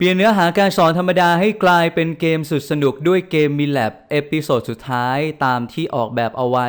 เปลี่ยนเนื้อหาการสอนธรรมดาให้กลายเป็นเกมสุดสนุกด้วยเกมมิล a บเอพิโซดสุดท้ายตามที่ออกแบบเอาไว้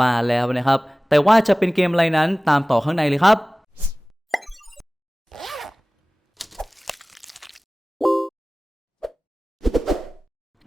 มาแล้วนะครับ แต่ว่าจะเป็นเกมอะไรนั้นตามต่อข้างในเลยครับ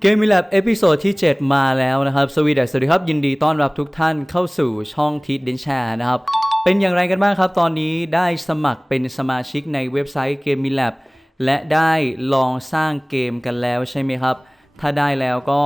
เกมมิล a บเอพิโซดที่ 7 มาแล้วนะครับ สวีดัสสวัสดีครับ ยินดีต้อนรับทุกท่านเข้าสู่ช่องทีดเดนแชร์นะครับ เป็นอย่างไรกันบ้างครับ ตอนนี้ได้สมัครเป็นสมาชิกในเว็บไซต์เกมมิล a บ และได้ลองสร้างเกมกันแล้วใช่ไหมครับ ถ้าได้แล้วก็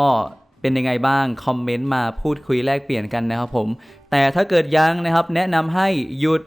เป็นยังไงบ้าง คอมเมนต์มาพูดคุยแลกเปลี่ยนกันนะครับผม แต่ถ้าเกิดยังนะครับแนะนำให้หยุด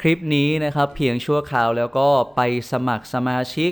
คลิปนี้นะครับเพียงชั่วคราวแล้วก็ไปสมัครสมาชิก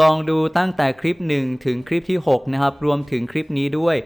ลองดูตั้งแต่คลิป 1 ถึงคลิปที่ 6 นะครับ รวมถึงคลิปนี้ด้วย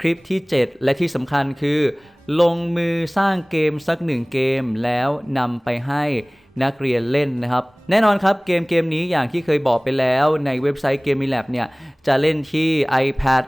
คลิปที่ 7 และที่สำคัญคือ ลงมือสร้างเกมสักหนึ่งเกมแล้วนำไปให้ นักเรียนเล่นนะครับ แน่นอนครับเกมเกมนี้อย่างที่เคยบอกไปแล้วในเว็บไซต์ Game Lab เนี่ย จะเล่นที่ iPad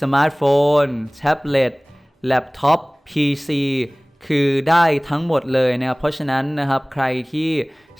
สมาร์ทโฟน แท็บเล็ตแล็ปท็อป PC คือได้ทั้งหมดเลยนะครับ เพราะฉะนั้นนะครับใครที่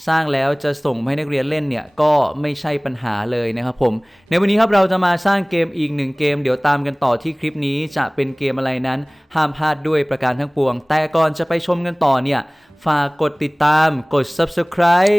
สร้างแล้วจะส่งให้นักเรียนเล่นเนี่ยก็ไม่ใช่ปัญหาเลยนะครับผม ในวันนี้ครับเราจะมาสร้างเกมอีกหนึ่งเกม เดี๋ยวตามกันต่อที่คลิปนี้จะเป็นเกมอะไรนั้น ห้ามพลาดด้วยประการทั้งปวง แต่ก่อนจะไปชมกันต่อเนี่ยฝากกดติดตามกด subscribe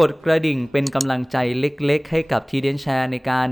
กดกระดิ่งเป็นกำลังใจเล็กๆ ให้กับทีเดนแชร์ในการ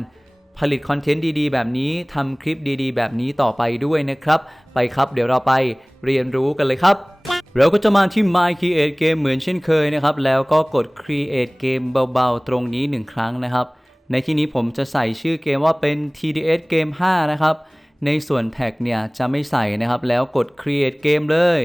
ผลิตคอนเทนต์ดีๆ แบบนี้ทำคลิปดีๆ แบบนี้ต่อไปด้วยนะครับ ไปครับเดี๋ยวเราไปเรียนรู้กันเลยครับ เราก็จะมาที่ My Create Game เหมือนเช่นเคยนะครับ แล้วก็กด Create Game เบาๆ ตรงนี้ 1 ครั้งนะครับ ในที่นี้ผมจะใส่ชื่อเกมว่าเป็น TDS Game 5 นะครับ ในส่วนแท็กเนี่ยจะไม่ใส่นะครับ แล้วกด Create Game เลย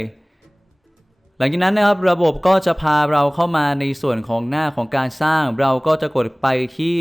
หลังจากนั้นนะครับระบบก็จะพาเราเข้ามาในส่วนของหน้าของการสร้าง เราก็จะกดไปที่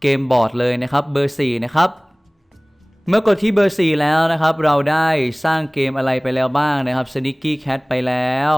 เกมบอร์ดเลยนะครับเบอร์4นะครับเมื่อกดที่เบอร์ 4 แล้วนะครับ เราได้สร้างเกมอะไรไปแล้วบ้างนะครับ Sneaky Cat ไปแล้ว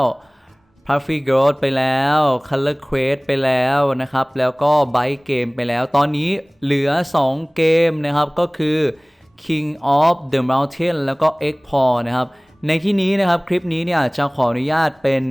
Puffy Growth ไปแล้ว Color Quest ไปแล้วนะครับ แล้วก็ Bike Game ไปแล้ว ตอนนี้เหลือ 2 เกมนะครับ ก็คือ King of the Mountain แล้วก็ Egg p a w นะครับ ในที่นี้นะครับคลิปนี้เนี่ยจะขออนุญาตเป็น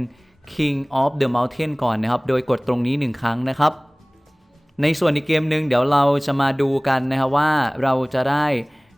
King of the Mountain ก่อนนะครับ โดยกดตรงนี้ 1 ครั้งนะครับ ในส่วนอีกเกมหนึ่งเดี๋ยวเราจะมาดูกันนะครับว่าเราจะได้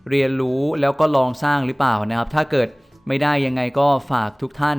เรียนรู้แล้วก็ลองสร้างหรือเปล่านะครับ ถ้าเกิดไม่ได้ยังไงก็ฝากทุกท่าน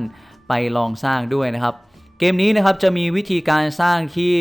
ไปลองสร้างด้วยนะครับ เกมนี้นะครับจะมีวิธีการสร้างที่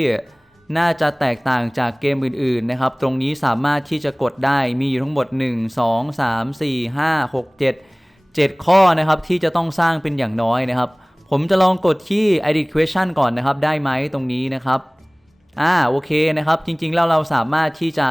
น่าจะแตกต่างจากเกมอื่นๆนะครับ ตรงนี้สามารถที่จะกดได้มีอยู่ทั้งหมด 1 2 3 4 5 6 7 7 ข้อนะครับที่จะต้องสร้างเป็นอย่างน้อยนะครับ ผมจะลองกดที่ edit question ก่อนนะครับ ได้ไหมตรงนี้นะครับ อ่าโอเคนะครับ จริงๆแล้วเราสามารถที่จะ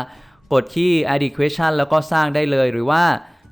กดที่ edit question แล้วก็สร้างได้เลย หรือว่า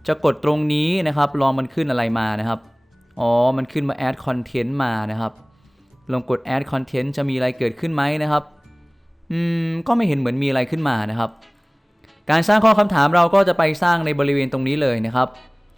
จะกดตรงนี้นะครับลองมันขึ้นอะไรมานะครับ อ๋อ มันขึ้นมา add content มานะครับ ลองกด add content จะมีอะไรเกิดขึ้นไหมนะครับ อืม ก็ไม่เห็นเหมือนมีอะไรขึ้นมานะครับ การสร้างข้อคำถามเราก็จะไปสร้างในบริเวณตรงนี้เลยนะครับ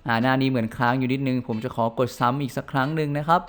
อ่าหน้านี้เหมือนค้างอยู่นิดนึง ผมจะขอกดซ้ำอีกสักครั้งหนึ่งนะครับ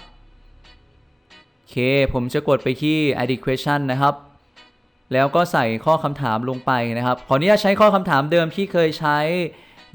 โอเค ผมจะกดไปที่ edit question นะครับ แล้วก็ใส่ข้อคำถามลงไปนะครับ ขออนุญาตใช้ข้อคำถามเดิมที่เคยใช้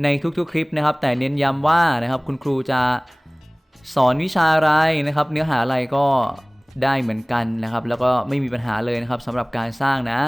ในทุกๆคลิปนะครับ แต่เน้นย้ำว่านะครับคุณครูจะสอนวิชาอะไรนะครับ เนื้อหาอะไรก็ได้เหมือนกันนะครับ แล้วก็ไม่มีปัญหาเลยนะครับสำหรับการสร้างนะ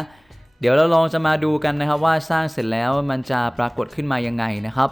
เดี๋ยวเราลองจะมาดูกันนะครับว่าสร้างเสร็จแล้วมันจะปรากฏขึ้นมายังไงนะครับ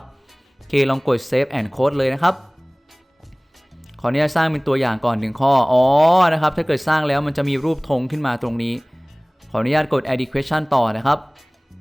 โอเคลองกด save and code เลยนะครับขออนุญาตสร้างเป็นตัวอย่างก่อนหนึ่งข้อ อ๋อ นะครับ ถ้าเกิดสร้างแล้วมันจะมีรูปธงขึ้นมาตรงนี้ ขออนุญาตกด edit question ต่อนะครับ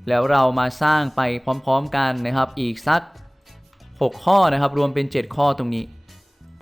แล้วเรามาสร้างไปพร้อมๆกันนะครับอีกสัก 6 ข้อนะครับ รวมเป็น 7 ข้อตรงนี้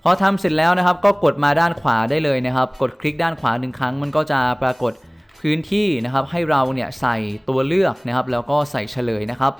พอทำเสร็จแล้วนะครับ ก็กดมาด้านขวาได้เลยนะครับ กดคลิกด้านขวาหนึ่งครั้ง มันก็จะปรากฏพื้นที่นะครับ ให้เราเนี่ยใส่ตัวเลือกนะครับ แล้วก็ใส่เฉลยนะครับ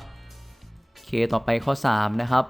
โอเคต่อไปข้อ 3 นะครับ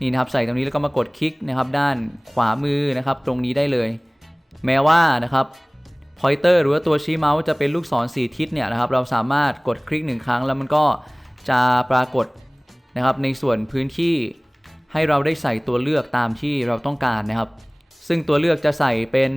นี่นะครับใส่ตรงนี้แล้วก็มากดคลิกนะครับ ด้านขวามือนะครับ ตรงนี้ได้เลย แม้ว่านะครับ pointer หรือว่าตัวชี้เมาส์จะเป็นลูกศรสีทิศเนี่ยนะครับเราสามารถกดคลิกหนึ่งครั้งแล้วมันก็จะปรากฏนะครับในส่วนพื้นที่ให้เราได้ใส่ตัวเลือกตามที่เราต้องการนะครับ ซึ่งตัวเลือกจะใส่เป็น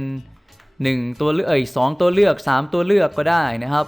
1 ตัวเลือกเอ่ยสองตัวเลือก 3 ตัวเลือกก็ได้นะครับ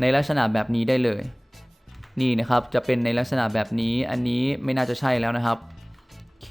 ในลักษณะแบบนี้ได้เลย นี่นะครับจะเป็นในลักษณะแบบนี้อันนี้ไม่น่าจะใช่แล้วนะครับโอเค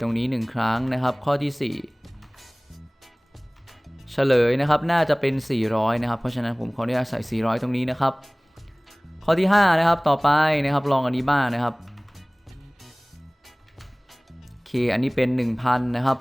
ตรงนี้ 1 ครั้งนะครับ ข้อที่ 4 เฉลยนะครับน่าจะเป็น 400 นะครับ เพราะฉะนั้นผมขออนุญาตใส่ 400 ตรงนี้นะครับ ข้อที่ 5 นะครับต่อไปนะครับลองอันนี้บ้างนะครับโอเคอันนี้เป็น 1,000 นะครับ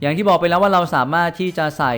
อย่างที่บอกไปแล้วว่าเราสามารถที่จะใส่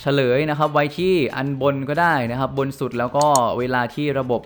เฉลยนะครับ ไว้ที่อันบนก็ได้นะครับ บนสุดแล้วก็เวลาที่ระบบ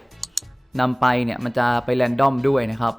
นำไปเนี่ยมันจะไปแรนดอมด้วยนะครับ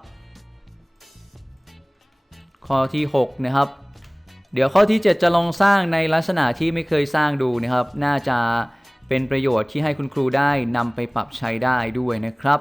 ข้อที่ 6 นะครับ เดี๋ยวข้อที่ 7 จะลองสร้างในลักษณะที่ไม่เคยสร้างดูนะครับ น่าจะเป็นประโยชน์ที่ให้คุณครูได้นำไปปรับใช้ได้ด้วยนะครับ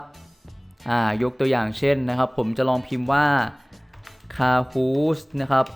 อ่ายกตัวอย่างเช่นนะครับ ผมจะลองพิมพ์ว่า c a h o o s นะครับ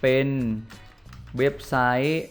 เป็นเว็บไซต์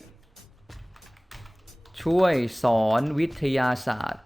ช่วยสอนวิทยาศาสตร์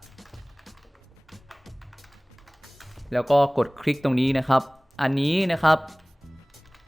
แล้วก็กดคลิกตรงนี้นะครับ อันนี้นะครับ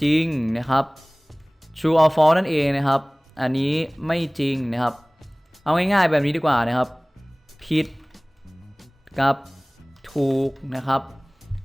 จริงนะครับ true or false นั่นเองนะครับ อันนี้ไม่จริงนะครับ เอาง่ายๆแบบนี้ดีกว่านะครับ ผิดกับถูกนะครับ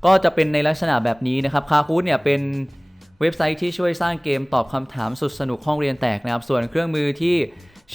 ก็จะเป็นในลักษณะแบบนี้นะครับคาคูดเนี่ยเป็นเว็บไซต์ที่ช่วยสร้างเกมตอบคำถามสุดสนุกห้องเรียนแตกนะครับ ส่วนเครื่องมือที่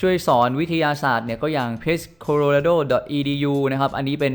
ช่วยสอนวิทยาศาสตร์เนี่ยก็อย่าง p e s c o l o r a d o edu นะครับ อันนี้เป็น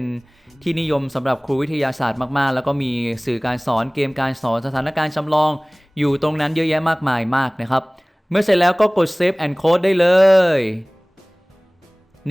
ที่นิยมสำหรับครูวิทยาศาสตร์มากๆ แล้วก็มีสื่อการสอนเกมการสอนสถานการณ์จำลอง อยู่ตรงนั้นเยอะแยะมากมายมากนะครับ เมื่อเสร็จแล้วก็กด save and code ได้เลย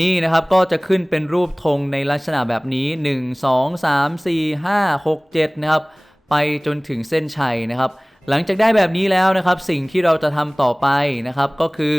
นี่นะครับก็จะขึ้นเป็นรูปธงในลักษณะแบบนี้ 1 2 3 4 5 6 7 นะครับ ไปจนถึงเส้นชัยนะครับ หลังจากได้แบบนี้แล้วนะครับ สิ่งที่เราจะทำต่อไปนะครับก็คือ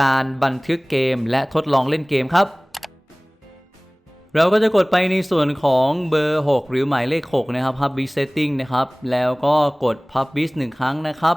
การบันทึกเกมและทดลองเล่นเกมครับ เราก็จะกดไปในส่วนของเบอร์ 6 หรือหมายเลข 6 นะครับ Publish Setting นะครับ แล้วก็กด Publish 1 ครั้งนะครับ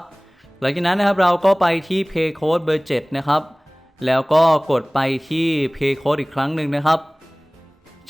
หลังจากนั้นนะครับเราก็ไปที่ Pay Code เบอร์ 7 นะครับ แล้วก็กดไปที่ Pay Code อีกครั้งหนึ่งนะครับ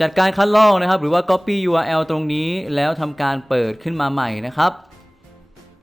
จัดการคัดลอกนะครับ หรือว่า Copy URL ตรงนี้แล้วทำการเปิดขึ้นมาใหม่นะครับ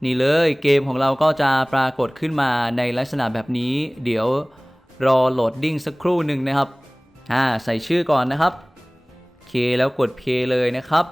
นี่เลยเกมของเราก็จะปรากฏขึ้นมาในลักษณะแบบนี้ เดี๋ยวรอโหลดดิ้งสักครู่หนึ่งนะครับอ่าใส่ชื่อก่อนนะครับ เคแล้วกด Play เลยนะครับ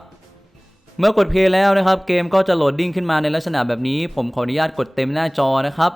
เมื่อกด Play แล้วนะครับ เกมก็จะโหลดดิ้งขึ้นมาในลักษณะแบบนี้ ผมขออนุญาตกดเต็มหน้าจอนะครับ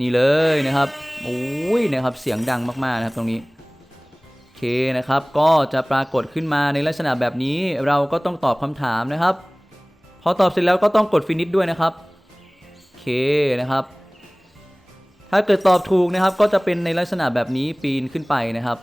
นี่เลยนะครับโอ้ยนะครับเสียงดังมากๆนะครับตรงนี้โอเคนะครับก็จะปรากฏขึ้นมาในลักษณะแบบนี้เราก็ต้องตอบคำถามนะครับ พอตอบเสร็จแล้วก็ต้องกดฟินิชด้วยนะครับโอเคนะครับถ้าเกิดตอบถูกนะครับก็จะเป็นในลักษณะแบบนี้ปีนขึ้นไปนะครับ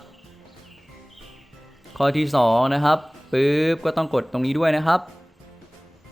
ข้อที่สองนะครับปึ๊บก็ต้องกดตรงนี้ด้วยนะครับ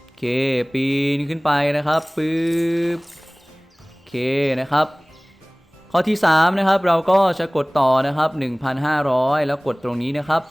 โอเคปีนขึ้นไปนะครับปึ๊บโอเคนะครับ ข้อที่ 3 นะครับ เราก็จะกดต่อนะครับ 1,500 แล้วกดตรงนี้นะครับ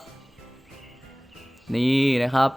นี่นะครับ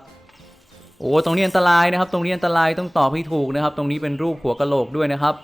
โอ้ตรงนี้อันตรายนะครับ ตรงนี้อันตรายต้องตอบให้ถูกนะครับ ตรงนี้เป็นรูปหัวกะโหลกด้วยนะครับ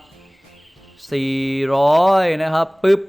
400 นะครับปึ๊บ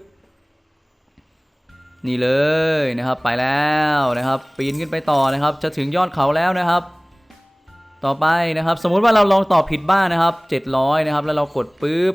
นี่เลยนะครับไปแล้วนะครับ ปีนขึ้นไปต่อนะครับ จะถึงยอดเขาแล้วนะครับ ต่อไปนะครับ สมมุติว่าเราลองตอบผิดบ้างนะครับ 700 นะครับ แล้วเรากดปุ๊บ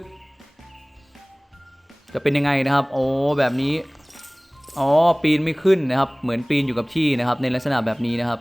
จะเป็นยังไงนะครับ โอ้แบบนี้อ๋อปีนไม่ขึ้นนะครับ เหมือนปีนอยู่กับที่นะครับ ในลักษณะแบบนี้นะครับ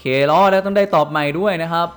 เคล้อแล้วต้องได้ตอบใหม่ด้วยนะครับ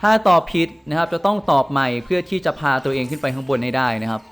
ถ้าตอบผิดนะครับ จะต้องตอบใหม่เพื่อที่จะพาตัวเองขึ้นไปข้างบนให้ได้นะครับ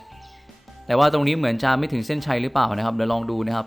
แต่ว่าตรงนี้เหมือนจะไม่ถึงเส้นชัยหรือเปล่านะครับเดี๋ยวลองดูนะครับ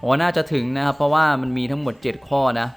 โอ้น่าจะถึงนะครับ เพราะว่ามันมีทั้งหมด 7 ข้อนะ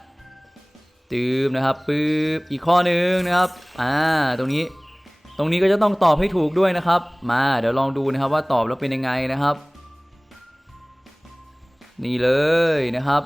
ตืมนะครับปึ๊บอีกข้อหนึ่งนะครับอ่าตรงนี้ตรงนี้ก็จะต้องตอบให้ถูกด้วยนะครับ มาเดี๋ยวลองดูนะครับว่าตอบแล้วเป็นยังไงนะครับ นี่เลยนะครับ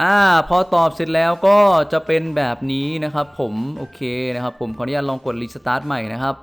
อ่าพอตอบเสร็จแล้วก็จะเป็นแบบนี้นะครับ ผมโอเคนะครับ ผมขออนุญาตลองกดรีสตาร์ทใหม่นะครับ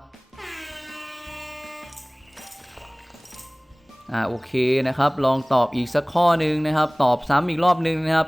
อ่าโอเคนะครับ ลองตอบอีกสักข้อหนึ่งนะครับ ตอบซ้ำอีกรอบหนึ่งนะครับ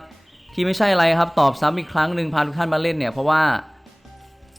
ที่ไม่ใช่อะไรครับ ตอบซ้ำอีกครั้งหนึ่งพาทุกท่านมาเล่นเนี่ย เพราะว่า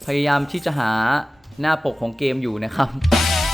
พยายามที่จะหาหน้าปกของเกมอยู่นะครับ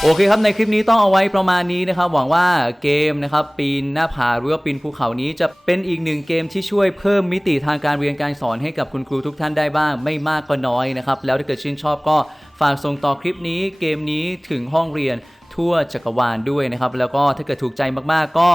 โอเคครับในคลิปนี้ต้องเอาไว้ประมาณนี้นะครับ หวังว่าเกมนะครับปีนหน้าผาหรือว่าปีนภูเขานี้จะเป็นอีกหนึ่งเกมที่ช่วยเพิ่มมิติทางการเรียนการสอนให้กับคุณครูทุกท่านได้บ้าง ไม่มากก็น้อยนะครับ แล้วถ้าเกิดชื่นชอบก็ฝากส่งต่อคลิปนี้เกมนี้ถึงห้องเรียน ทั่วจักรวาลด้วยนะครับ แล้วก็ถ้าเกิดถูกใจมากๆ ก็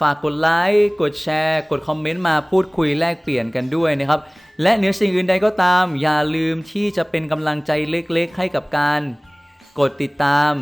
ฝากกดไลค์กดแชร์ กดคอมเมนต์มาพูดคุยแลกเปลี่ยนกันด้วยนะครับและเหนือสิ่งอื่นใดก็ตาม อย่าลืมที่จะเป็นกำลังใจเล็กๆ ให้กับการ กดติดตาม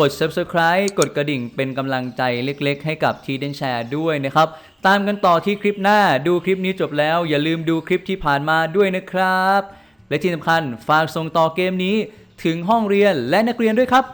กด subscribe กดกระดิ่งเป็นกำลังใจเล็กๆ ให้กับทีเดนแชร์ด้วยนะครับ ตามกันต่อที่คลิปหน้าดูคลิปนี้จบแล้ว อย่าลืมดูคลิปที่ผ่านมาด้วยนะครับ และที่สำคัญฝากส่งต่อเกมนี้ถึงห้องเรียนและนักเรียนด้วยครับ